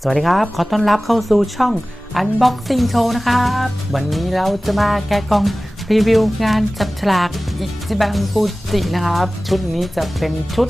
สวัสดีครับ ขอต้อนรับเข้าสู่ช่อง Unboxing Show นะครับ วันนี้เราจะมาแกะกล่องรีวิวงานจับฉลากอิจิบังฟูจินะครับ ชุดนี้จะเป็นชุด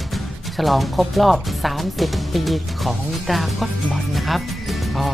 ฉลองครบรอบ 30 ปีของดราก้อนบอลนะครับก็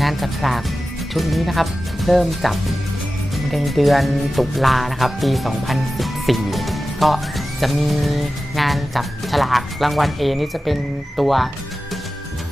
งานจับฉลากชุดนี้นะครับ เริ่มจับในเดือนตุลานะครับ ปี 2014 ก็จะมีงานจับฉลากรางวัล A นี่จะเป็นตัว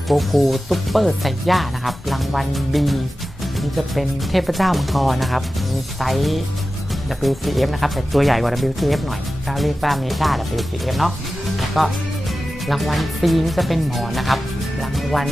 โกคูซุปเปอร์ไซย่านะครับ รางวัล B นี่จะเป็นเทพเจ้ามังกรนะครับ มีไซส์ WCF นะครับ แต่ตัวใหญ่กว่า WCF หน่อยก็เรียกว่าเมกา WCF เนาะ แล้วก็รางวัล C นี่จะเป็นหมอนนะครับ รางวัล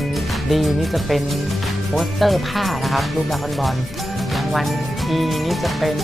D นี่จะเป็นโปสเตอร์ผ้านะครับ รูปดาก้อนบอล รางวัล E นี่จะเป็น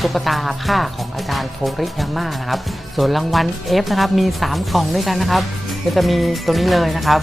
ตุ๊กตาผ้าของอาจารย์โทริยาม่านะครับ ส่วนรางวัล F นะครับ มี 3 กล่องด้วยกันนะครับ ก็จะมีตัวนี้เลยนะครับ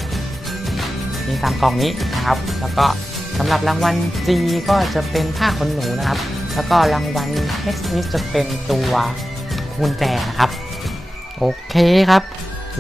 มีตามกล่องนี้นะครับ แล้วก็สำหรับรางวัล G ก็จะเป็นผ้าขนหนูนะครับ แล้วก็รางวัล H นี่จะเป็นตัวกุญแจนะครับ โอเคครับ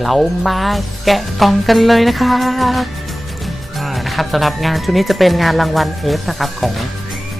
เรามาแกะกล่องกันเลยนะครับนะครับสำหรับงานชุดนี้จะเป็นงานรางวัล F นะครับของ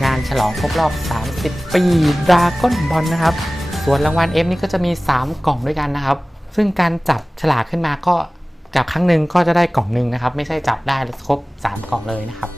งานฉลองครบรอบ 30 ปีดราก้อนบอลนะครับ ส่วนรางวัล F นี่ก็จะมี 3 กล่องด้วยกันนะครับ ซึ่งการจับฉลากขึ้นมาก็ จับครั้งหนึ่งก็จะได้กล่องหนึ่งนะครับ ไม่ใช่จับได้ครบ 3 กล่องเลยนะครับ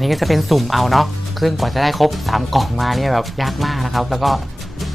นนี้ก็จะเป็นสุ่มเอาเนาะซึ่งกว่าจะได้ครบ 3 กล่องมาเนี่ยแบบยากมากนะครับ แล้วก็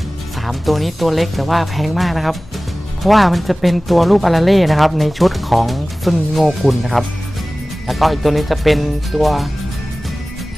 3 ตัวนี้ตัวเล็กแต่ว่าแพงมากนะครับ เพราะว่ามันจะเป็นตัวรูปอาราเล่นะครับ ในชุดของซุนโงกุลนะครับ แล้วก็อีกตัวนี้จะเป็นตัว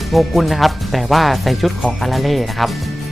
โงกุลนะครับ แต่ว่าใส่ชุดของอาราเล่นะครับ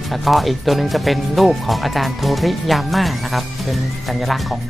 แล้วก็อีกตัวหนึ่งจะเป็นรูปของอาจารย์โทริยาม่านะครับ เป็นสัญลักษณ์ของ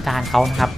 อาจารย์เขานะครับ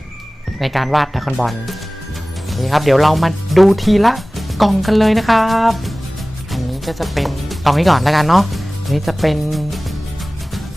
ในการวาดดราก้อนบอลนี่ครับเดี๋ยวเรามาดูทีละกล่องกันเลยนะครับ อันนี้ก็จะเป็นกล่องนี้ก่อนแล้วกันเนาะอันนี้จะเป็น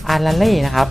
อาราเล่นะครับ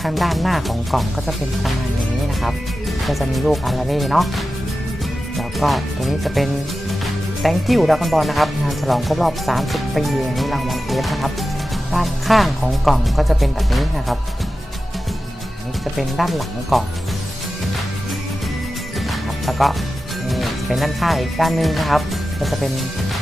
ข้างด้านหน้าของกล่องก็จะเป็นประมาณอย่างนี้นะครับ ก็จะมีรูปอาราเล่เนาะแล้วก็ตรงนี้จะเป็น thank you ดราก้อนบอลนะครับงานฉลองครบรอบ 30 ปีอันนี้รางวัลเอฟนะครับ ด้านข้างของกล่องก็จะเป็นแบบนี้นะครับ จะเป็นด้านหลังก่องนะครับแล้วก็นี่จะเป็นด้านข้างอีกด้านหนึงนะครับ ก็จะเป็น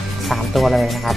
3 ตัวเลยนะครับ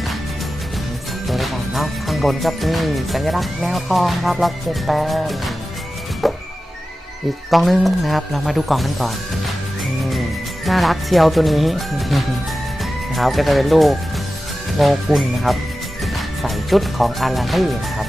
สามตัวด้วยกันเนาะข้างบนก็มีสัญลักษณ์แมวทองครับรับเจ็ดแปนอีกกล่องหนึงนะครับ เรามาดูกล่องกันก่อนอน่ารักเชียวตัวนี้นะครับก็จะเป็นรูปโงกุลนะครับ ใส่ชุดของอาราเล่นะครับ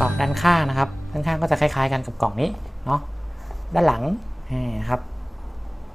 ก็ด้านข้างนะครับ ด้านข้างก็จะคล้ายๆกันกับกล่องนี้เนาะ ด้านหลังนี่ครับ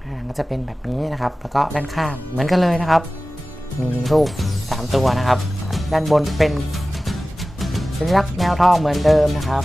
ด้านหลังก็จะเป็นแบบนี้นะครับ แล้วก็ด้านข้างเหมือนกันเลยนะครับ มีรูป 3 ตัวนะครับ ด้านบนเป็นสัญลักษณ์แมวทองเหมือนเดิมนะครับ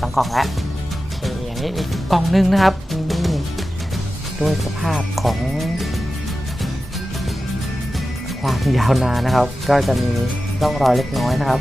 สองกล่องแล้วโอเคอันนี้อีกกล่องหนึงนะครับนี่ด้วยสภาพของ ความยาวนานนะครับ ก็จะมีร่องรอยเล็กน้อยนะครับ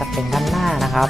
จะเป็นด้านหน้านะครับ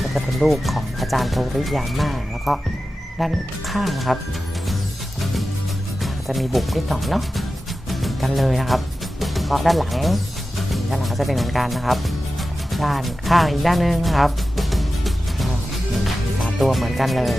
ก็จะเป็นรูปของอาจารย์โทริยาม่าแล้วก็ด้านข้างนะครับ จะมีบุกนิดหน่อยเนาะกันเลยนะครับก็ด้านหลังด้านหลังก็จะเป็นเหมือนกันนะครับ ด้านข้างอีกด้านหนึงนะครับมีสามตัวเหมือนกันเลย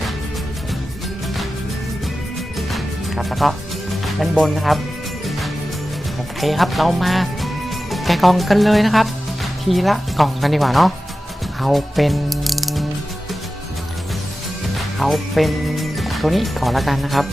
ครับแล้วก็ด้านบนนะครับโอเคครับเรามาแกะกล่องกันเลยนะครับ ทีละกล่องกันดีกว่าเนาะเอาเป็น เอาเป็นตัวนี้ก่อนละกันนะครับ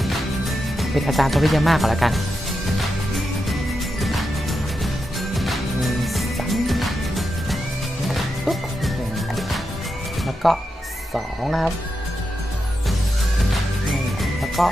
เป็นอาจารย์โทริยาม่าก่อนละกันหนึ่งสามปุ๊บหนึ่งแล้วก็สองนะครับนี่แล้วก็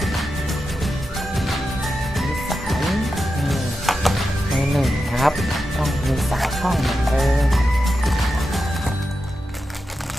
หนึ่งนะครับ ต้องมีสายช่องเหมือนเดิม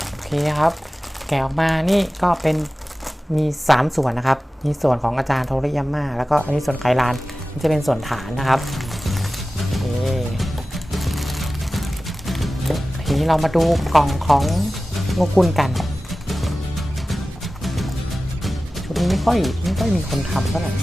โอเคครับ แกะออกมานี่ก็เป็นมี 3 ส่วนนะครับ มีส่วนของอาจารย์โทริยาม่าแล้วก็อันนี้ส่วนไคลานนี่จะเป็นส่วนฐานนะครับทีนี้เรามาดูกล่องของโงกุลกัน ชุดนี้ไม่ค่อยไม่ค่อยมีคนทำเท่าไหร่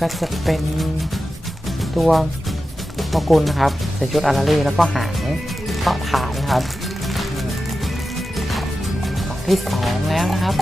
ก็จะเป็นตัวโมกุลนะครับใส่ชุดอาราเล่แล้วก็หางเกาะฐานนะครับกล่องที่สองแล้วนะครับ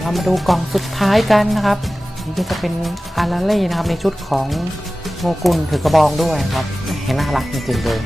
เรามาดูกล่องสุดท้ายกันนะครับนี่ก็จะเป็นอาราเล่นะครับในชุดของโมกุลถือกระบองด้วยครับเห็นน่ารักจริงๆเลย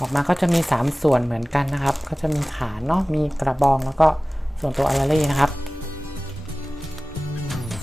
ออกมาก็จะมี 3 ส่วนเหมือนกันนะครับ ก็จะมีฐานเนาะมีกระบองแล้วก็ส่วนตัวอาราเล่นะครับ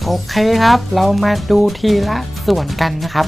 โอเคครับ เรามาดูทีละส่วนกันนะครับ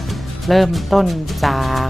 เริ่มต้นจาก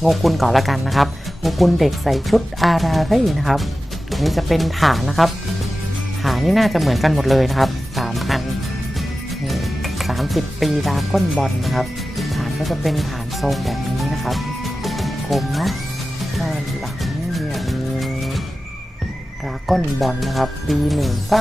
โงกุลก่อนละกันนะครับโงกุลเด็กใส่ชุดอาราเล่นะครับอันนี้จะเป็นฐานนะครับฐานนี่น่าจะเหมือนกันหมดเลยนะครับสามอันสามสิบปีดาก้นบอลนะครับฐานก็จะเป็นฐานทรงแบบนี้นะครับคมนะ ด้านหลังเนี่ยมีดราก้อนบอลนะครับปี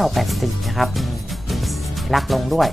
1984 นะครับนี่มีสัญลักลงด้วย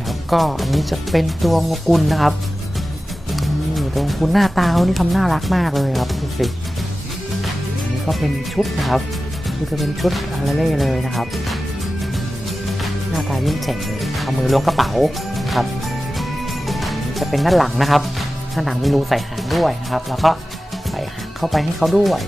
แล้วก็อันนี้จะเป็นตัวงกุลนะครับตัวงกุลหน้าตาเขานี่ทำน่ารักมากเลยครับดูสิอันนี้ก็เป็นชุดนะครับนี่ก็เป็นชุดอาราเล่เลยนะครับ หน้าตายิ้มแฉ่งเลยเอามือล้วงกระเป๋าครับ จะเป็นด้านหลังนะครับด้านหลังมีรูใส่หางด้วยนะครับ แล้วก็ หางเข้าไปให้เขาด้วย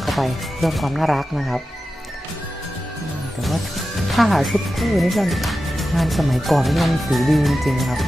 เข้าไปเรื่องความน่ารักนะครับ แต่ว่าถ้าหาชุดเพื่นี่ก็งานสมัยก่อนนี่ลงสีดีจริงๆครับ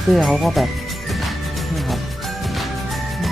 เสื้อเขาก็แบบนี่ครับ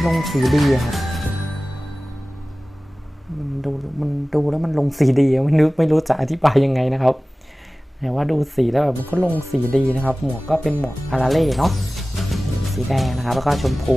ลงสีดีครับ ดูแล้วมันลงสีดีไม่นึกไม่รู้จะอธิบายยังไงนะครับแต่ว่าดูสีแล้วแบบมันก็ลงสีดีนะครับ หมวกก็เป็นหมวกอาราเล่เนาะสีแดงนะครับ แล้วก็ชมพู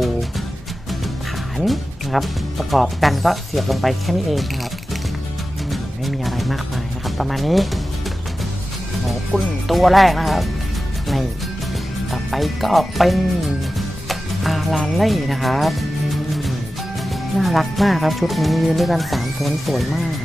ฐานนะครับ ประกอบกันก็เสียบลงไปแค่นี้เองนะครับ ไม่มีอะไรมากมายนะครับ ประมาณนี้โอ้กุ้นตัวแรกนะครับนี่ต่อไปก็เป็นอาราเล่นะครับ น่ารักมากครับชุดนี้ยืนด้วยกันสามตัวนี่สวยมาก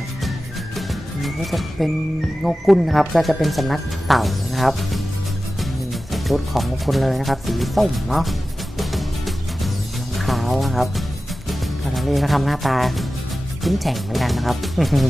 นี่ก็จะเป็นโงกุลนะครับ ก็จะเป็นสำนักเต่านะครับนี่ชุดของโงกุลเลยนะครับ สีส้มเนาะรองเท้านะครับคาราเล่ก็ทำหน้าตายิ้มแฉ่งเหมือนกันนะครับ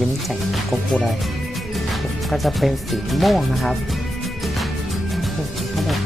ยิ้มแฉ่งโกกูเลย ก็จะเป็นสีม่วงนะครับโอ้โหเขาแบบ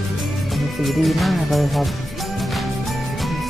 สีดีมากเลยครับ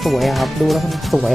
สวยครับดูแล้วมันสวย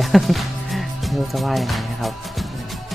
รู้จะว่ายังไงนะครับ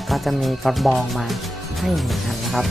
ก็จะมีกระบองมาให้หนึ่งอันนะครับ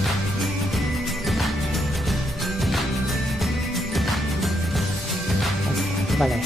เอาเข้าไปเลย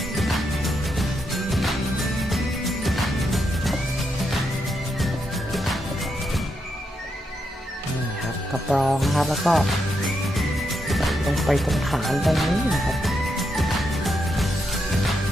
นี่ครับกระบองนะครับแล้วก็ลงไปตรงฐานตรงนี้นะครับ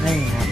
นี่ครับ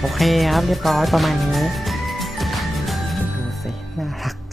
โอเคครับเรียบร้อยประมาณนี้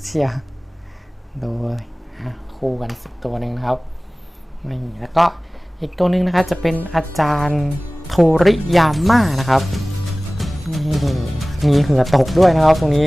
เชียร์ดูเลยคู่กันสิบตัวหนึ่งนะครับนี่แล้วก็อีกตัวหนึ่งนะครับจะเป็นอาจารย์โทริยาม่านะครับนี่มีเหงื่อตกด้วยนะครับ ตรงนี้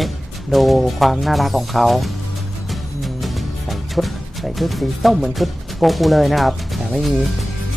ดูความน่ารักของเขาใส่ชุดใส่ชุดสีส้มเหมือนชุดโกคูเลยนะครับ แต่ไม่มี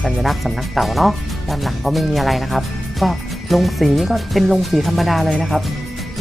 สัญลักษณ์สำนักเต่าเนาะด้านหลังก็ไม่มีอะไรนะครับ ก็ลงสีก็เป็นลงสีธรรมดาเลยนะครับ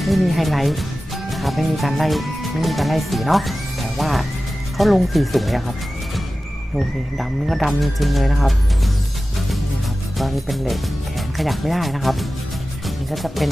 ไม่มีไฮไลท์นะครับไม่มีการไล่ ไม่มีการไล่สีเนาะแต่ว่าเขาลงสีสวยอะครับดูสิดำนี่ก็ดำจริงเลยนะครับนี่ครับตอนนี้เป็นเหล็กแขนขยับไม่ได้นะครับนี่ก็จะเป็น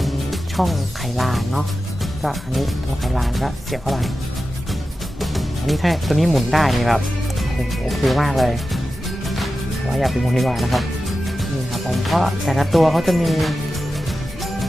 ช่องไขลานเนาะก็อันนี้ตัวไขลานก็เสียบเข้าไปอันนี้ถ้าตัวนี้หมุนได้นี่แบบโอ้โหโอมากเลยว่าอย่าไปหมุนดีกว่านะครับนี่ครับผมก็แต่ละตัวเขาจะมี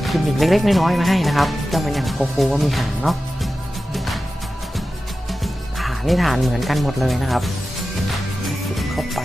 กิมมิคเล็กๆน้อยๆมาให้นะครับก็เป็นอย่างโกคูก็มีหางเนาะ นนี่ฐานเหมือนกันหมดเลยนะครับเข้าไป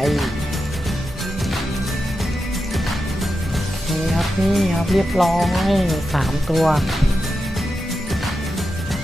โอเครับนี่ครับเรียบร้อยสามตัว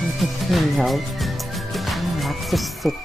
นี่ครับน่ารักสุด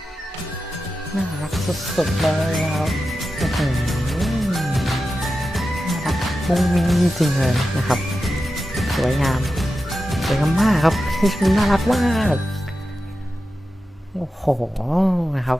ๆน่ารักสุดๆเลยครับอื้อหือน่ารักมุ้งมิ้งจริงๆเลยนะครับ สวยงามสวยงามมากครับน่ารักมาก โอ้โหนะครับ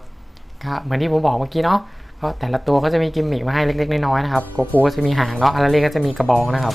ก็เหมือนที่ผมบอกเมื่อกี้เนาะก็แต่ละตัวก็จะมีกิมมิคมาให้เล็กๆน้อยๆนะครับโกคูก็จะมีหางเนาะอาราเล่ก็จะมีกระบองนะครับ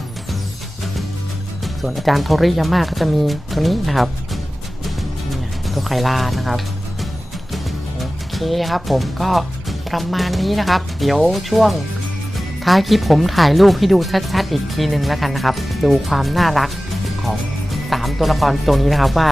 ส่วนอาจารย์โทริยาม่าก็จะมีตัวนี้นะครับนี่ตัวไคลานะครับโอเคครับผมก็ประมาณนี้นะครับ เดี๋ยวช่วงท้ายคลิปผมถ่ายรูปให้ดูชัดๆอีกทีหนึ่งแล้วกันนะครับ ดูความน่ารักของ 3 ตัวละครตัวนี้นะครับว่า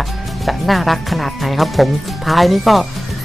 จะน่ารักขนาดไหนครับ ผมท้ายนี้ก็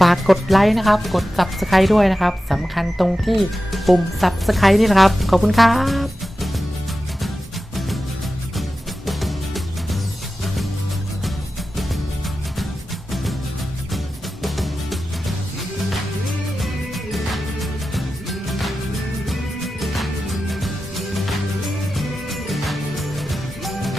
ฝากกดไลค์นะครับ กด subscribe ด้วยนะครับสำคัญตรงที่ปุ่ม subscribe นี่นะครับ ขอบคุณครับ